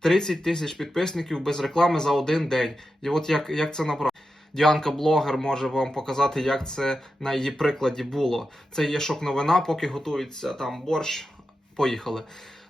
30 тисяч підписників без реклами за один день. І от як, як це набрати? Діанка блогер може вам показати, як це на її прикладі було. Це є шок новина, поки готується там борщ. Поїхали.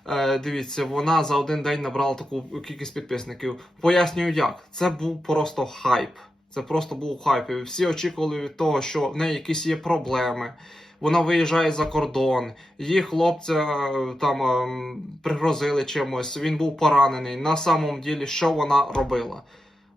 Е, дивіться, вона за один день набрала таку кількість підписників. Пояснюю, як це був просто хайп. Це просто був хайп. І всі очікували від того, що в неї якісь є проблеми. Вона виїжджає за кордон, її хлопця е, там ем, пригрозили чимось. Він був поранений. На самому ділі, що вона робила?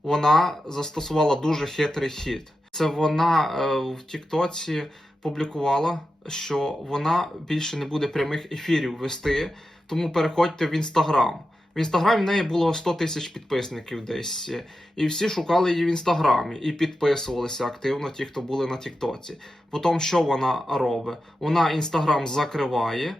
Вона застосувала дуже хитрий хід. Це вона е, в Тіктоці публікувала, що вона більше не буде прямих ефірів вести, тому переходьте в інстаграм. В інстаграмі в неї було 100 тисяч підписників десь. І всі шукали її в інстаграмі і підписувалися активно, ті, хто були на Тіктоці. Потім що вона робить? Вона інстаграм закриває.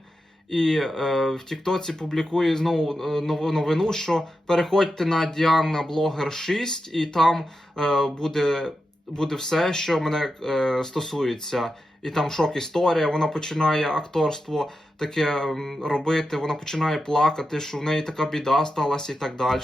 І е, в Тіктоці публікує знову е, нову новину, що переходьте на Діана Блогер 6, і там е, буде, буде все, що мене е, стосується. І там шок історія. Вона починає акторство таке робити. Вона починає плакати, що в неї така біда сталася і так далі.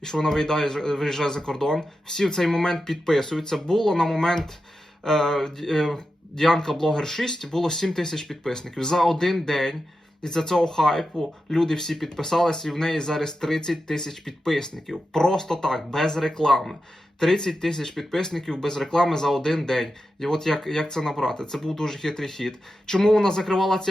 І що вона виїдає, виїжджає за кордон. Всі в цей момент підписуються. Було на момент е, е, Діанка Блогер 6 було 7 тисяч підписників за один день. І за цього хайпу люди всі підписалися, і в неї зараз 30 тисяч підписників. Просто так, без реклами. 30 тисяч підписників без реклами за один день. І от як, як це набрати? Це був дуже хитрий хід. Чому вона закривала ці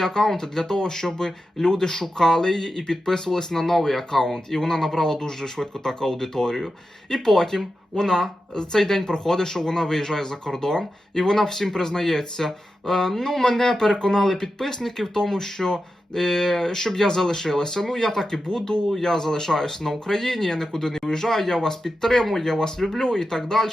акаунти? Для того, щоб люди шукали її і підписувались на новий акаунт. І вона набрала дуже швидко так аудиторію. І потім вона цей день проходить, що вона виїжджає за кордон, і вона всім признається: «Е, ну, мене переконали підписники в тому, що. Е, Щоб я залишилася. Ну, я так і буду. Я залишаюся на Україні, я нікуди не виїжджаю, я вас підтримую, я вас люблю і так далі.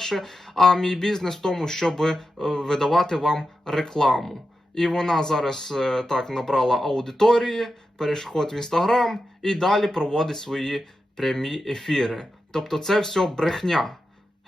А мій бізнес в тому, щоб е, видавати вам рекламу. І вона зараз е, так набрала аудиторії, переход в інстаграм і далі проводить свої прямі ефіри. Тобто, це все брехня.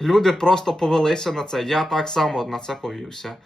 Люди просто повелися на це. Я так само на це повівся.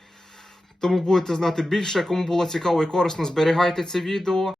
Тому будете знати більше. Кому було цікаво і корисно, зберігайте це відео.